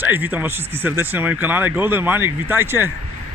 Cześć, witam was wszystkich serdecznie na moim kanale Golden Maniek, witajcie!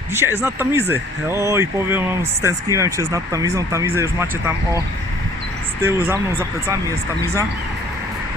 Dzisiaj jest nad Tamizy. Oj, powiem wam, stęskniłem się z nad Tamizą. Tamizę już macie tam o z tyłu, za mną, za plecami jest Tamiza.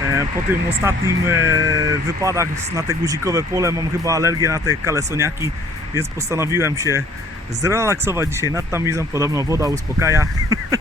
E, Po tym ostatnim e, wypadach na te guzikowe pole mam chyba alergię na te kalesoniaki, więc postanowiłem się zrelaksować dzisiaj nad Tamizą. Podobno woda uspokaja.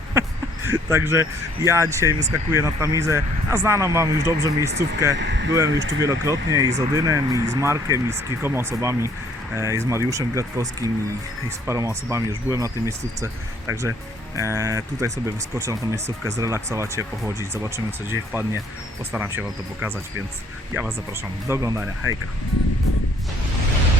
Także ja dzisiaj wyskakuję na Tamizę, a znaną Wam już dobrze miejscówkę. Byłem już tu wielokrotnie i z Odynem, i z Markiem, i z kilkoma osobami, e, i z Mariuszem Gradkowskim, i, i z paroma osobami już byłem na tej miejscówce. Także e, tutaj sobie wyskoczę na tą miejscówkę, zrelaksować się, pochodzić, zobaczymy co dzisiaj wpadnie. Postaram się Wam to pokazać, więc ja Was zapraszam do oglądania. Hejka!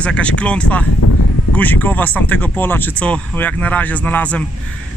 Jest jakaś klątwa guzikowa z tamtego pola, czy co. Bo Jak na razie znalazłem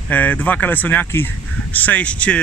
e, dwa kalesoniaki, sześć, e,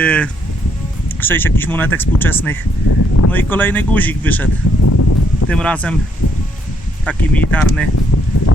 sześć jakichś monetek współczesnych. No i kolejny guzik wyszedł. Tym razem taki militarny.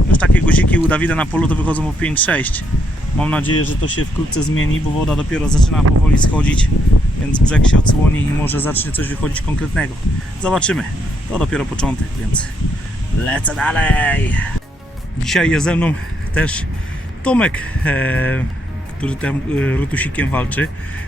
Już takie guziki u Dawida na polu to wychodzą po 5-6. Mam nadzieję, że to się wkrótce zmieni, bo woda dopiero zaczyna powoli schodzić, więc brzeg się odsłoni i może zacznie coś wychodzić konkretnego. Zobaczymy. To dopiero początek, więc lecę dalej. Dzisiaj jest ze mną też Tomek, e, który tam e, rutusikiem walczy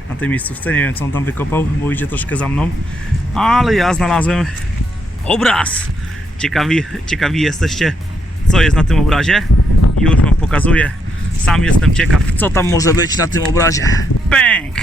na tej miejscówce. Nie wiem co on tam wykopał, bo idzie troszkę za mną. Ale ja znalazłem obraz. Ciekawi, ciekawi jesteście, co jest na tym obrazie. Już Wam pokazuję. Sam jestem ciekaw, co tam może być na tym obrazie. Bang!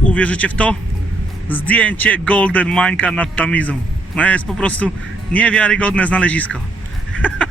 Uwierzycie w to? Zdjęcie Golden Mańka nad Tamizą. No jest po prostu niewiarygodne znalezisko.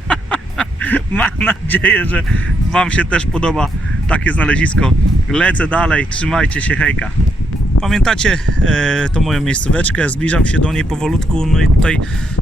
Mam nadzieję, że Wam się też podoba takie znalezisko. Lecę dalej, trzymajcie się, hejka. Pamiętacie e, tą moją miejscóweczkę, zbliżam się do niej powolutku, no i tutaj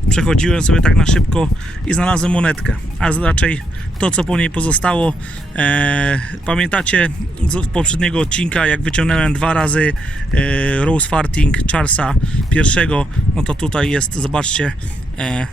przechodziłem sobie tak na szybko i znalazłem monetkę, a raczej to co po niej pozostało. E, pamiętacie z poprzedniego odcinka, jak wyciągnąłem dwa razy e, Rose Farting Charlesa pierwszego, no to tutaj jest, zobaczcie, e,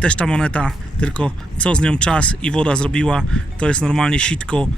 też ta moneta, tylko co z nią czas i woda zrobiła, to jest normalnie sitko.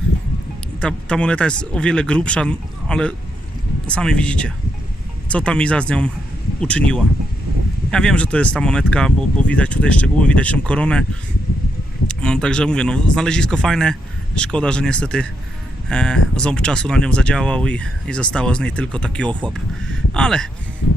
Ta, ta moneta jest o wiele grubsza, ale sami widzicie, co ta miza z nią uczyniła. Ja wiem, że to jest ta monetka, bo, bo widać tutaj szczegóły, widać tą koronę. No, także mówię, no, znalezisko fajne. Szkoda, że niestety e, ząb czasu na nią zadziałał i, i zostało z niej tylko taki ochłap. Ale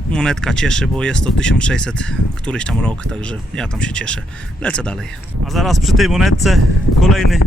monetka cieszy, bo jest to 1600 któryś tam rok, także ja tam się cieszę. Lecę dalej. A zaraz przy tej monetce kolejny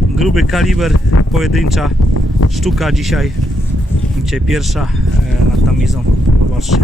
gruby kaliber, pojedyncza sztuka dzisiaj. Dzisiaj pierwsza e, nad tamizą. Zobaczcie.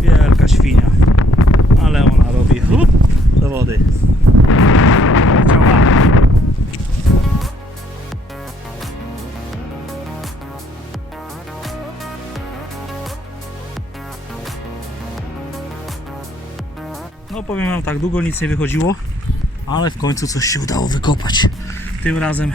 Wielka świnia. Ale ona robi hup, do wody. No powiem wam tak, długo nic nie wychodziło, ale w końcu coś się udało wykopać. Tym razem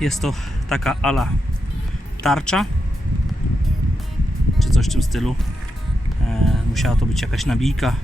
jest to taka ala tarcza, stylu. E, musiała to być jakaś nabijka.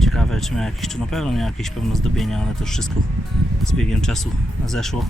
Ciekawe, czy miała jakieś, czy na pewno miała jakieś pewne zdobienia, ale to wszystko z biegiem czasu zeszło.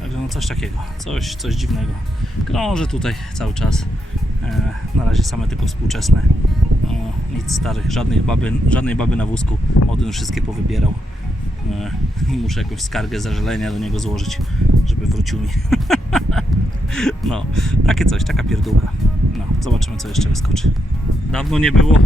Także no coś takiego, coś, coś dziwnego. Krąży tutaj cały czas. E, na razie same tylko współczesne. No, nic starych, żadnej baby, żadnej baby na wózku. Odyn wszystkie powybierał. E, muszę jakąś skargę zażalenia do niego złożyć, żeby wrócił mi. No, takie coś, taka pierdółka. Zobaczymy co jeszcze wyskoczy. Dawno nie było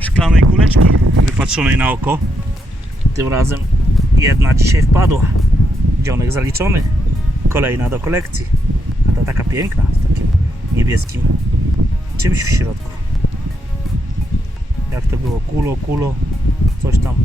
szklanej kuleczki wypatrzonej na oko. Tym razem jedna dzisiaj wpadła. Dzionek zaliczony. Kolejna do kolekcji. A ta taka piękna, z takim niebieskim czymś w środku. Jak to było? Kulo, kulo, coś tam.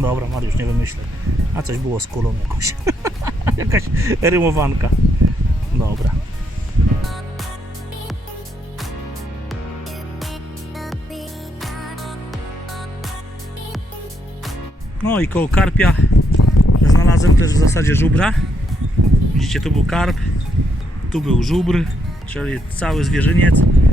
Dobra, Mariusz, nie wymyślę. A coś było z kulą jakąś. Jakaś rymowanka. Dobra. No i koło karpia znalazłem też w zasadzie żubra. Widzicie, tu był karp, tu był żubr, czyli cały zwierzyniec,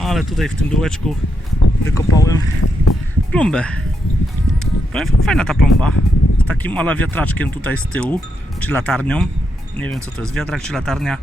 ale tutaj w tym dołeczku wykopałem plombę. Fajna ta plomba, z takim ala wiatraczkiem tutaj z tyłu, czy latarnią. Nie wiem co to jest, wiatrak czy latarnia.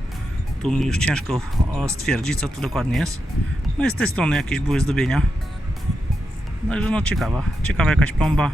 Tu mi już ciężko stwierdzić co to dokładnie jest. No i z tej strony jakieś były zdobienia. Także no ciekawa, ciekawa jakaś plomba.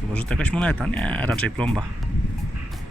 Chyba, że to jakaś moneta. Nie, raczej plomba.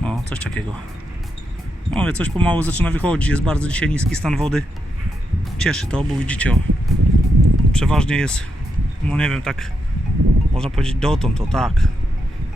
No, coś takiego. No, mówię, coś pomału zaczyna wychodzić. Jest bardzo dzisiaj niski stan wody. Cieszy to, bo widzicie, o, przeważnie jest, no nie wiem, tak można powiedzieć dotąd, to tak.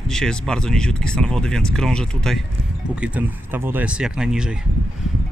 Dzisiaj jest bardzo niziutki stan wody, więc krążę tutaj, póki ten, ta woda jest jak najniżej.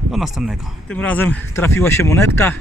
Do następnego. Tym razem trafiła się monetka,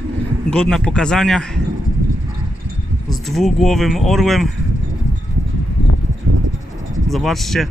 godna pokazania, z dwugłowym orłem. Zobaczcie.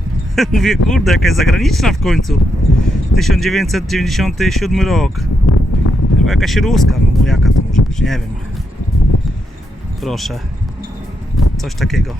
Mówię, kurde, jakaś zagraniczna w końcu. 1997 rok. Chyba jakaś ruska, no bo jaka to może być, nie wiem. Proszę. Coś takiego.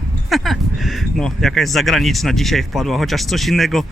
no, jakaś zagraniczna dzisiaj wpadła, chociaż coś innego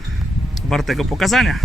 wartego pokazania.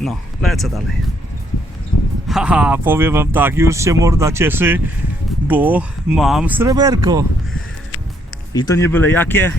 No, lecę dalej. Haha, powiem wam tak, już się morda cieszy, bo mam sreberko. I to nie byle jakie.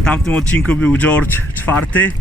W tamtym odcinku był George IV,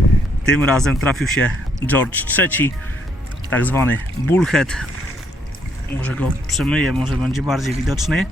tym razem trafił się George III, tak zwany bullhead. Może go przemyję, może będzie bardziej widoczny.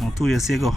No tu jest jego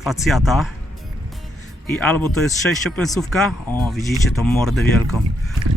facjata. I albo to jest sześciopensówka, o widzicie tą mordę wielką,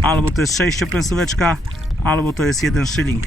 albo to jest sześciopensóweczka, albo to jest jeden szyling.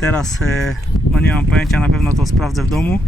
Teraz e, no nie mam pojęcia, na pewno to sprawdzę w domu,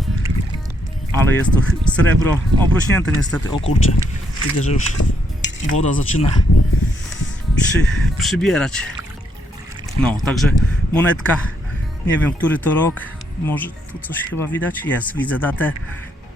ale jest to srebro obrośnięte niestety. O kurczę, widzę, że już woda zaczyna przy, przybierać. No, także monetka, nie wiem który to rok, może tu coś chyba widać? Jest, widzę datę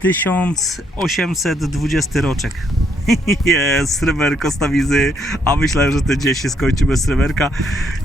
1820 roczek. Jest, sreberko z a myślałem, że ten dzień się skończy bez sreberka,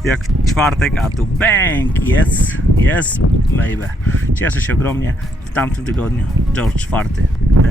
jak w czwartek, a tu bang, jest, jest, baby. Cieszę się ogromnie. W tamtym tygodniu George IV,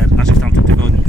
znaczy w tamtym tygodniu,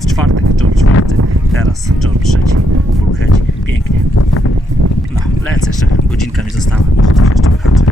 w czwartek George IV, teraz George III, Bullhead, pięknie. No, lecę jeszcze, godzinka mi została, może coś jeszcze wyhaczę.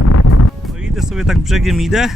No idę sobie tak brzegiem, idę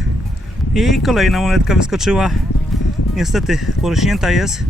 i kolejna monetka wyskoczyła. Niestety porośnięta jest,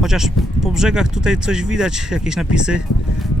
chociaż po brzegach tutaj coś widać, jakieś napisy.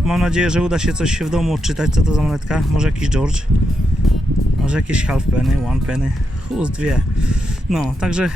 Mam nadzieję, że uda się coś w domu odczytać, co to za monetka. Może jakiś George, może jakieś half penny, one penny, chust dwie. No, także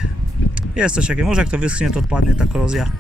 jest coś takiego. Może jak to wyschnie, to odpadnie ta korozja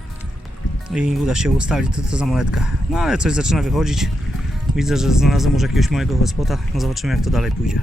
i uda się ustalić, co to za monetka. No ale coś zaczyna wychodzić. Widzę, że znalazłem może jakiegoś mojego hotspota. No zobaczymy, jak to dalej pójdzie.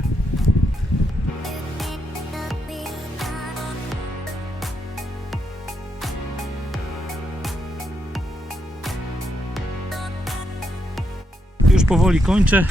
Już powoli kończę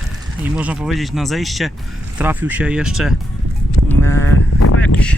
i można powiedzieć na zejście trafił się jeszcze e, chyba jakiś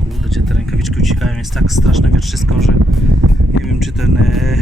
kurde, gdzie te rękawiczki jest tak straszne wietrzysko, że nie wiem czy ten e,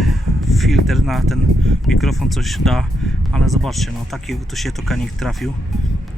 filtr na ten mikrofon coś da, ale zobaczcie, no taki to się to kanik trafił.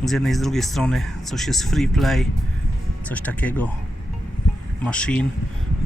Z jednej i z drugiej strony coś jest free play coś takiego machine.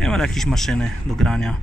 Nie ma jakieś maszyny do grania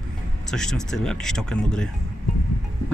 coś w tym stylu, jakiś token do gry.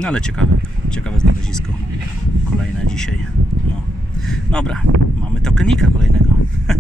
No ale ciekawe, ciekawe znalezisko kolejne dzisiaj no. dobra, mamy tokenika kolejnego.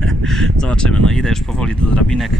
Zobaczymy, no idę już powoli do drabinek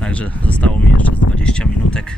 także zostało mi jeszcze z 20 minutek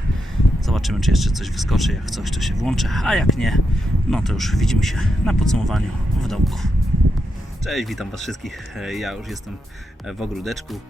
Zobaczymy, czy jeszcze coś wyskoczy. Jak coś, to się włączę, a jak nie, no to już widzimy się na podsumowaniu w domku. Cześć, witam Was wszystkich. Ja już jestem w ogródeczku.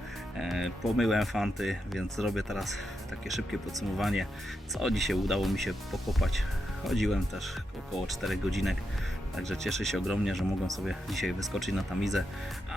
Pomyłem fanty, więc robię teraz takie szybkie podsumowanie, co dzisiaj udało mi się pokopać. Chodziłem też około 4 godzinek, także cieszę się ogromnie, że mogłem sobie dzisiaj wyskoczyć na tamizę.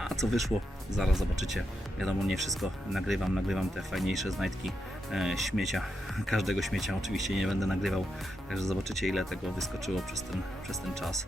A co wyszło, zaraz zobaczycie. Wiadomo, nie wszystko nagrywam, nagrywam te fajniejsze znajdki e, śmiecia. Każdego śmiecia oczywiście nie będę nagrywał, także zobaczycie ile tego wyskoczyło przez ten, przez ten czas.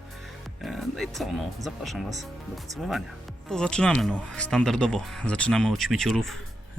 E, No i co, no, zapraszam Was do podsumowania. To zaczynamy, no, standardowo zaczynamy od śmieciurów.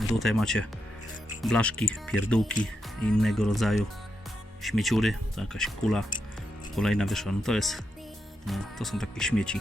Tutaj macie blaszki, pierdółki i innego rodzaju śmieciury. To jakaś kula kolejna wyszła, no to jest, no, to są takie śmieci.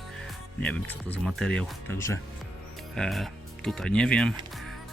Nie wiem co to za materiał, także tutaj nie wiem.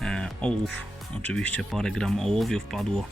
E, ołów, oczywiście parę gram ołowiu wpadło.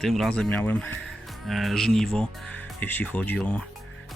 Tym razem miałem e, żniwo, jeśli chodzi o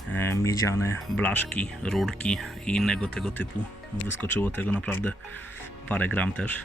e, miedziane blaszki, rurki i innego tego typu. Wyskoczyło tego naprawdę parę gram też.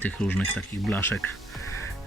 Tych różnych takich blaszek,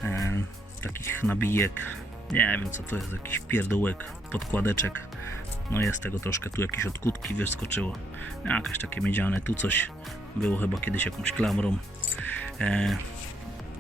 e, takich nabijek. Nie wiem co to jest, jakiś pierdołek, podkładeczek. No jest tego troszkę, tu jakieś odkutki wyskoczyło. Jakieś takie miedziane, tu coś było chyba kiedyś jakąś klamrą. E,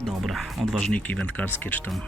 dobra, odważniki wędkarskie czy tam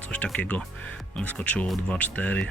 coś takiego no, wyskoczyło 2, 4,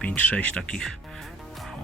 5, 6 takich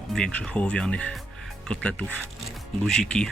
większych ołowianych kotletów, guziki.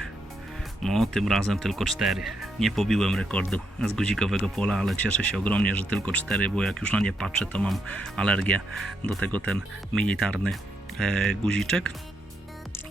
No, tym razem tylko 4. Nie pobiłem rekordu z guzikowego pola, ale cieszę się ogromnie, że tylko 4, bo jak już na nie patrzę, to mam alergię do tego ten militarny e, guziczek.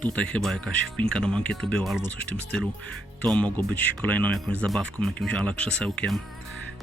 Tutaj chyba jakaś wpinka do mankietu była albo coś w tym stylu. To mogło być kolejną jakąś zabawką, jakimś ala krzesełkiem.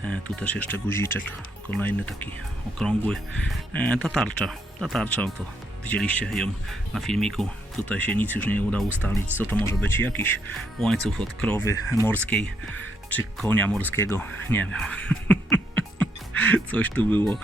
E, tu też jeszcze guziczek, kolejny taki okrągły. E, ta tarcza, ta tarcza, no to widzieliście ją na filmiku. Tutaj się nic już nie udało ustalić, co to może być. Jakiś łańcuch od krowy morskiej, czy konia morskiego, nie wiem. coś tu było.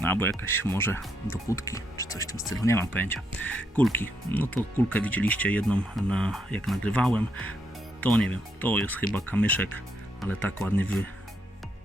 Albo jakaś może do kłódki, czy coś w tym stylu, nie mam pojęcia. Kulki, no to kulkę widzieliście jedną na, jak nagrywałem. To nie wiem, to jest chyba kamyszek, ale tak ładnie wy,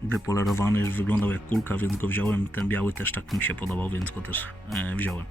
wypolerowany, wyglądał jak kulka, więc go wziąłem. Ten biały też tak mi się podobał, więc go też e, wziąłem.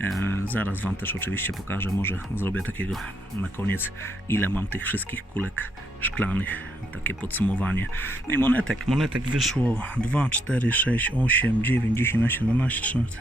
E, zaraz Wam też oczywiście pokażę, może zrobię takiego na koniec, ile mam tych wszystkich kulek szklanych, takie podsumowanie. No i monetek, monetek wyszło 2, 4, 6, 8, 9, 10, 11, 12, 13,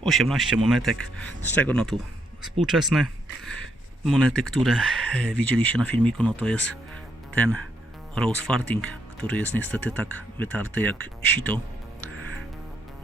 18 monetek, z czego no tu współczesne monety, które e, widzieliście na filmiku, no to jest ten Rose Farting, który jest niestety tak wytarty jak sito.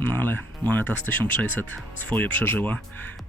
No ale moneta z 1600 swoje przeżyła.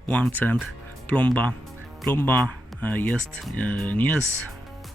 One cent, plomba. Plomba e, jest e, nie z,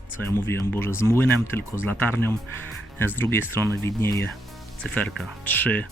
co ja mówiłem, Boże, z młynem, tylko z latarnią. E, Z drugiej strony widnieje cyferka 3,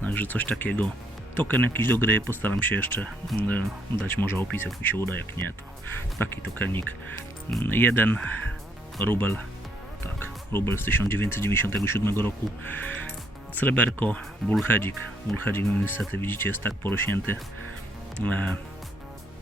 także coś takiego. Token jakiś do gry, postaram się jeszcze mm, dać może opis, jak mi się uda, jak nie, to taki tokenik. Mm, Jeden rubel, tak, rubel z 1997 roku. Sreberko, bullheadzik. Bullheadzik no niestety widzicie jest tak porośnięty.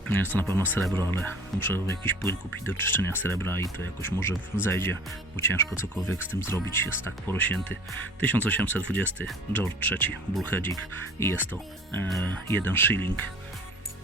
Nie jest to na pewno srebro, ale muszę jakiś płyn kupić do czyszczenia srebra i to jakoś może zejdzie, bo ciężko cokolwiek z tym zrobić, jest tak porośnięty. 1820 George III bullheadzik i jest to e, jeden shilling.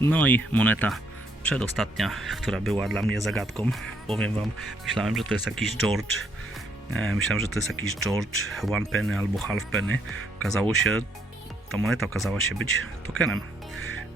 No i moneta przedostatnia, która była dla mnie zagadką. Powiem Wam, myślałem, że to jest jakiś George. E, myślałem, że to jest jakiś George One Penny albo Half Penny. Okazało się, ta moneta okazała się być tokenem.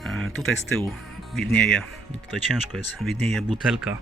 E, tutaj z tyłu widnieje, tutaj ciężko jest, widnieje butelka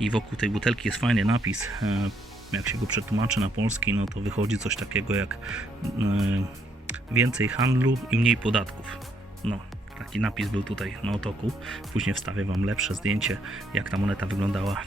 i wokół tej butelki jest fajny napis. E, jak się go przetłumaczy na polski, no to wychodzi coś takiego jak więcej handlu i mniej podatków. No, taki napis był tutaj na otoku. Później wstawię Wam lepsze zdjęcie, jak ta moneta wyglądała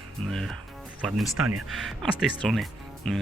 w ładnym stanie. A z tej strony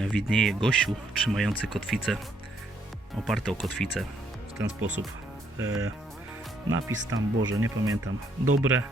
widnieje gościu trzymający kotwicę, oparte o kotwicę w ten sposób. E, napis tam, Boże, nie pamiętam. Dobre,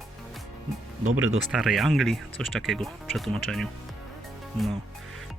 dobre do starej Anglii, coś takiego w przetłumaczeniu. No,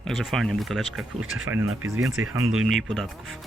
także fajnie, buteleczka, kurczę, fajny napis. Więcej handlu i mniej podatków.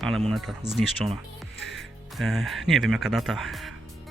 Ale moneta zniszczona. E, nie wiem jaka data,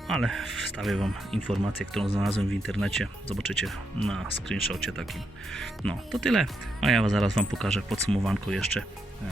ale wstawię Wam informację, którą znalazłem w internecie. Zobaczycie na screenshocie takim. No, to tyle. A ja zaraz Wam pokażę podsumowanko jeszcze,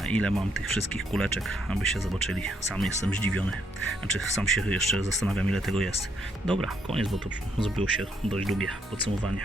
e, ile mam tych wszystkich kuleczek, abyście zobaczyli. Sam jestem zdziwiony. Znaczy, sam się jeszcze zastanawiam, ile tego jest. Dobra, koniec, bo to zrobiło się dość długie podsumowanie.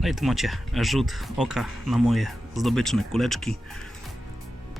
No i tu macie rzut oka na moje zdobyczne kuleczki.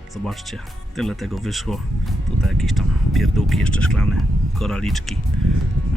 Zobaczcie, tyle tego wyszło. Tutaj jakieś tam pierdółki jeszcze szklane, koraliczki.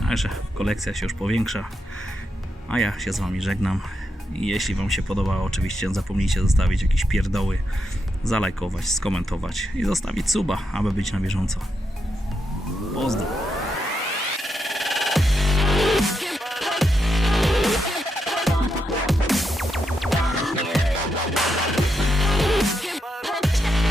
Także kolekcja się już powiększa. A ja się z Wami żegnam. Jeśli Wam się podobało, oczywiście nie zapomnijcie zostawić jakieś pierdoły, zalajkować, skomentować i zostawić suba, aby być na bieżąco. Pozdro!